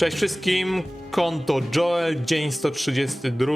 Cześć wszystkim, konto Joel, dzień 132.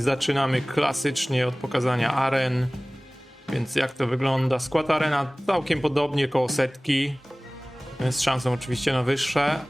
Zaczynamy klasycznie od pokazania aren. Więc jak to wygląda? Skład arena całkiem podobnie, koło setki. Z szansą oczywiście na wyższe,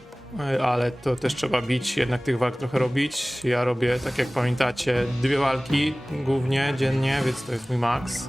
ale to też trzeba bić, jednak tych walk trochę robić. Ja robię, tak jak pamiętacie, dwie walki głównie dziennie, więc to jest mój max.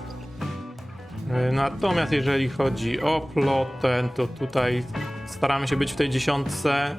Y, Natomiast jeżeli chodzi o plotę, to tutaj staramy się być w tej dziesiątce.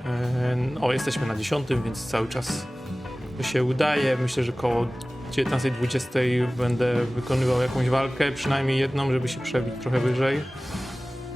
Y, O, jesteśmy na dziesiątym, więc cały czas to się udaje. Myślę, że koło 19-20 będę wykonywał jakąś walkę, przynajmniej jedną, żeby się przebić trochę wyżej.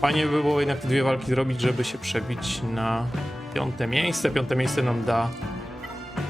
Fajnie by było jednak te dwie walki zrobić, żeby się przebić na piąte miejsce. Piąte miejsce nam da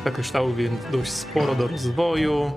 tak kryształu, więc dość sporo do rozwoju.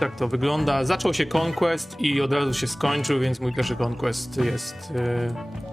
Tak to wygląda. Zaczął się Conquest i od razu się skończył, więc mój pierwszy Conquest jest yy,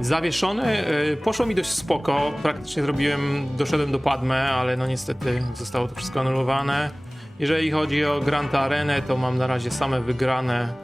zawieszony. Yy, poszło mi dość spoko. Praktycznie zrobiłem, doszedłem do Padme, ale no niestety zostało to wszystko anulowane. Jeżeli chodzi o Grand Arenę, to mam na razie same wygrane,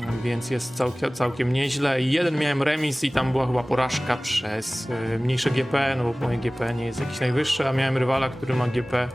mm, więc jest całkiem, całkiem nieźle. Jeden miałem remis i tam była chyba porażka przez yy, mniejsze GP, no bo moje GP nie jest jakieś najwyższe, a miałem rywala, który ma GP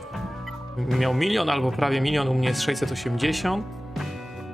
miał milion albo prawie milion, u mnie jest 680.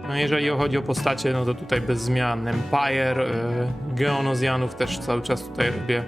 No jeżeli chodzi o postacie, no to tutaj bez zmian. Empire, yy, Geonozjanów też cały czas tutaj robię.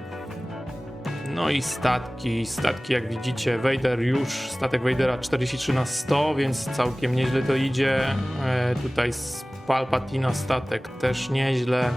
No i statki, statki jak widzicie, Vader już, statek Vadera 43 na 100, więc całkiem nieźle to idzie. E, tutaj z Palpatina statek też nieźle.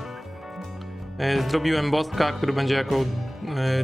E, Zrobiłem Boska, który będzie jako e,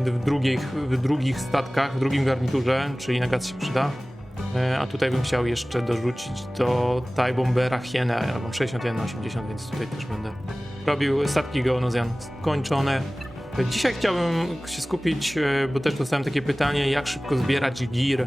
w drugich, w drugich statkach, w drugim garniturze, czyli na gaz się przyda. E, A tutaj bym chciał jeszcze dorzucić do TIE Bombera Hienę, ja mam 61 na 80, więc tutaj też będę robił statki Geonozjan skończone. Dzisiaj chciałbym się skupić, e, bo też dostałem takie pytanie, jak szybko zbierać Gear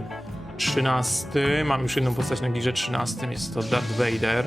13. Mam już jedną postać na Gearze 13, jest to Darth Vader.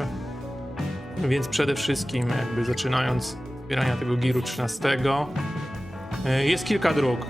Więc przede wszystkim, jakby zaczynając zbierania tego Gearu 13, E, Jest kilka dróg.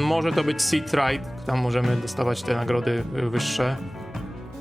Może to być Seed Ride, tam możemy dostawać te nagrody e, wyższe.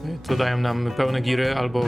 E, To dają nam pełne giry albo,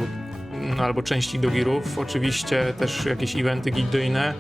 mm, albo części do girów. Oczywiście też jakieś eventy gildyjne,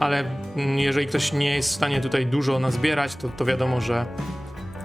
ale mm, jeżeli ktoś nie jest w stanie tutaj dużo nazbierać, to, to wiadomo, że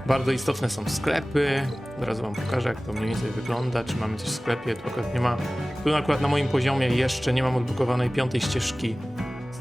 bardzo istotne są sklepy. Zaraz wam pokażę, jak to mniej więcej wygląda, czy mamy coś w sklepie. Tu akurat nie ma, tu akurat na moim poziomie jeszcze nie mam odblokowanej piątej ścieżki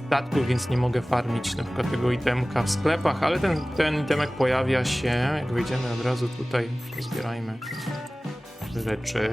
statków, więc nie mogę farmić na przykład tego itemka w sklepach, ale ten, ten itemek pojawia się, jak wejdziemy od razu tutaj, zbierajmy rzeczy.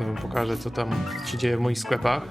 Wam pokażę, co tam się dzieje w moich sklepach.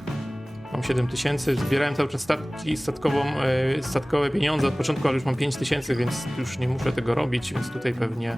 Mam 7000, zbierałem cały czas statki, statkową, e, statkowe pieniądze od początku, ale już mam 5000, więc już nie muszę tego robić, więc tutaj pewnie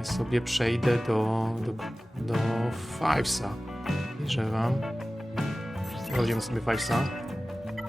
e, sobie przejdę do, do, do Fivesa. Wierzę wam. Wchodzimy sobie Fivesa.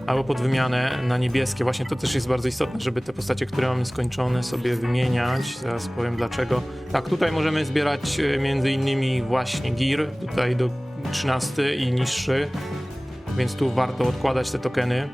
Albo pod wymianę na niebieskie. Właśnie to też jest bardzo istotne, żeby te postacie, które mamy skończone, sobie wymieniać. Zaraz powiem dlaczego. Tak, tutaj możemy zbierać e, między innymi właśnie gear, tutaj do 13 i niższy, więc tu warto odkładać te tokeny.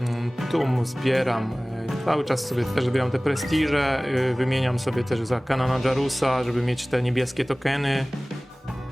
Mm, Tu zbieram. e, Cały czas sobie też zbieram te prestiże, e, wymieniam sobie też za Kanana Jarusa, żeby mieć te niebieskie tokeny.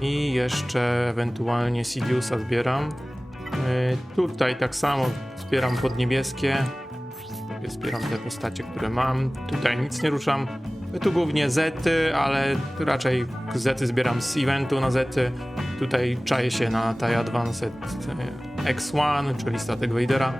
I jeszcze ewentualnie Sidiousa zbieram. Yy, tutaj tak samo zbieram pod niebieskie. Sobie Zbieram te postacie, które mam. Tutaj nic nie ruszam. Tu głównie Zety, ale raczej Zety zbieram z eventu na Zety. Tutaj czaję się na TIE Advanced yy, X1, czyli statek Vadera.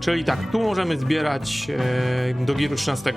Czyli tak, tu możemy zbierać do Giru 13.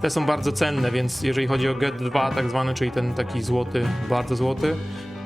Te są bardzo cenne, więc jeżeli chodzi o Get 2 tak zwany, czyli ten taki złoty, bardzo złoty,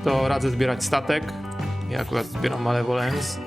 to radzę zbierać statek. Ja akurat zbieram Malevolence,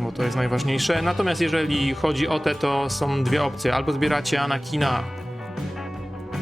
bo to jest najważniejsze. Natomiast jeżeli chodzi o te, to są dwie opcje. Albo zbieracie Anakina,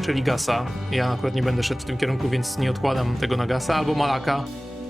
czyli Gasa. Ja akurat nie będę szedł w tym kierunku, więc nie odkładam tego na Gasa, albo Malaka.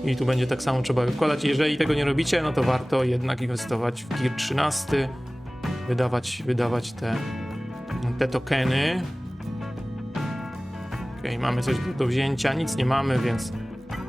I tu będzie tak samo trzeba odkładać. Jeżeli tego nie robicie, no to warto jednak inwestować w Gear 13, wydawać, wydawać te te tokeny. Okej, mamy coś do, do wzięcia, nic nie mamy, więc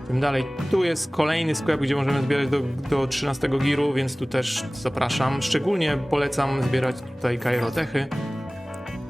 tym dalej. Tu jest kolejny sklep, gdzie możemy zbierać do, do 13 giru, więc tu też zapraszam. Szczególnie polecam zbierać tutaj kairotechy,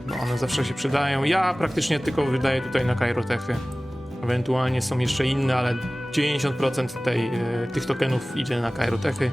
bo one zawsze się przydają. Ja praktycznie tylko wydaję tutaj na kairotechy. Ewentualnie są jeszcze inne, ale 90% tej, e, tych tokenów idzie na kairotechy.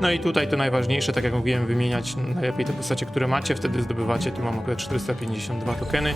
No i tutaj to najważniejsze, tak jak mówiłem, wymieniać najlepiej te postacie, które macie, wtedy zdobywacie, tu mam akurat 452 tokeny.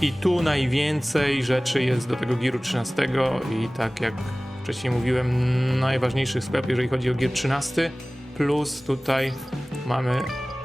I tu najwięcej rzeczy jest do tego Gearu 13 i tak jak wcześniej mówiłem, najważniejszy sklep, jeżeli chodzi o Gear 13, plus tutaj mamy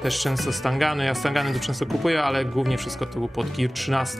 też często stangany, ja stangany tu często kupuję, ale głównie wszystko tu pod Gear 13.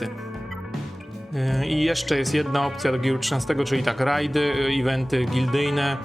Yy, I jeszcze jest jedna opcja do Gear 13, czyli tak rajdy, eventy gildyjne,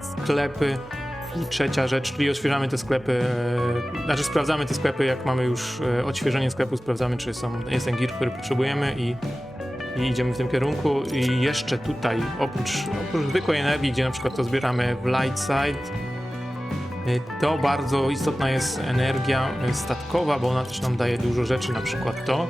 sklepy i trzecia rzecz, czyli odświeżamy te sklepy, yy, znaczy sprawdzamy te sklepy, jak mamy już yy, odświeżenie sklepu, sprawdzamy, czy są, jest ten gear, który potrzebujemy i, i idziemy w tym kierunku. I jeszcze tutaj, oprócz, oprócz zwykłej energii, gdzie na przykład to zbieramy w light side, yy, to bardzo istotna jest energia statkowa, bo ona też nam daje dużo rzeczy, na przykład to.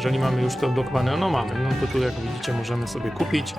Jeżeli mamy już to odblokowane, no mamy, no to tu jak widzicie możemy sobie kupić.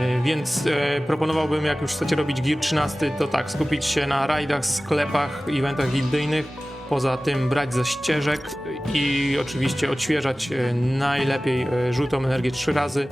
E, Więc e, proponowałbym, jak już chcecie robić Gear 13, to tak, skupić się na rajdach, sklepach, eventach gildyjnych. Poza tym brać ze ścieżek i oczywiście odświeżać e, najlepiej żółtą energię trzy razy.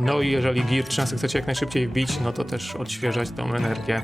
No i jeżeli Gear 13 chcecie jak najszybciej wbić, no to też odświeżać tą energię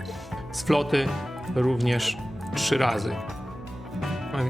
z floty również trzy razy.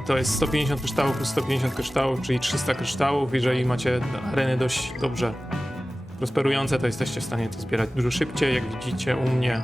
To jest 150 kryształów plus 150 kryształów, czyli 300 kryształów. Jeżeli macie areny dość dobrze prosperujące, to jesteście w stanie to zbierać dużo szybciej. Jak widzicie u mnie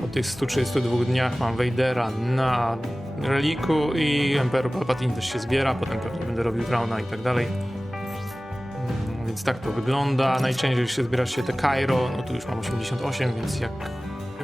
po tych 132 dniach mam Vadera na reliku i Emperor Palpatine też się zbiera, potem pewnie będę robił Brauna i tak dalej. Mm, Więc tak to wygląda. Najczęściej się zbiera się te Cairo, no tu już mam 88, więc jak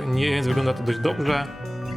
nie więc wygląda to dość dobrze.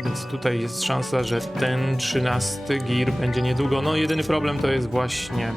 Więc tutaj jest szansa, że ten 13 gear będzie niedługo. No jedyny problem to jest właśnie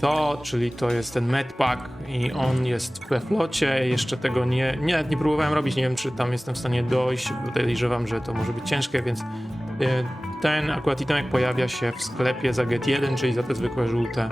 to, czyli to jest ten medpack i on jest we flocie. Jeszcze tego nie, nie, nie próbowałem robić, nie wiem czy tam jestem w stanie dojść. Podejrzewam, że to może być ciężkie, więc y, ten akurat itemek pojawia się w sklepie za Get 1, czyli za te zwykłe żółte,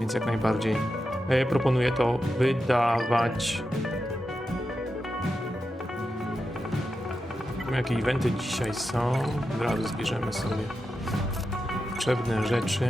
więc jak najbardziej y, proponuję to wydawać. Jakie eventy dzisiaj są? Od razu zbierzemy sobie potrzebne rzeczy.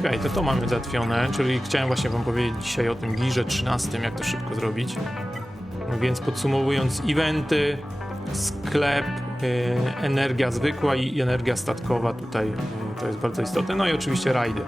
Okej, to to mamy załatwione, czyli chciałem właśnie wam powiedzieć dzisiaj o tym girze 13, jak to szybko zrobić. No więc podsumowując, eventy, sklep, y, energia zwykła i energia statkowa tutaj y, to jest bardzo istotne, no i oczywiście rajdy.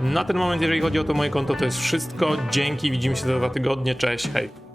Na ten moment, jeżeli chodzi o to moje konto, to jest wszystko. Dzięki, widzimy się za dwa tygodnie, cześć, hej.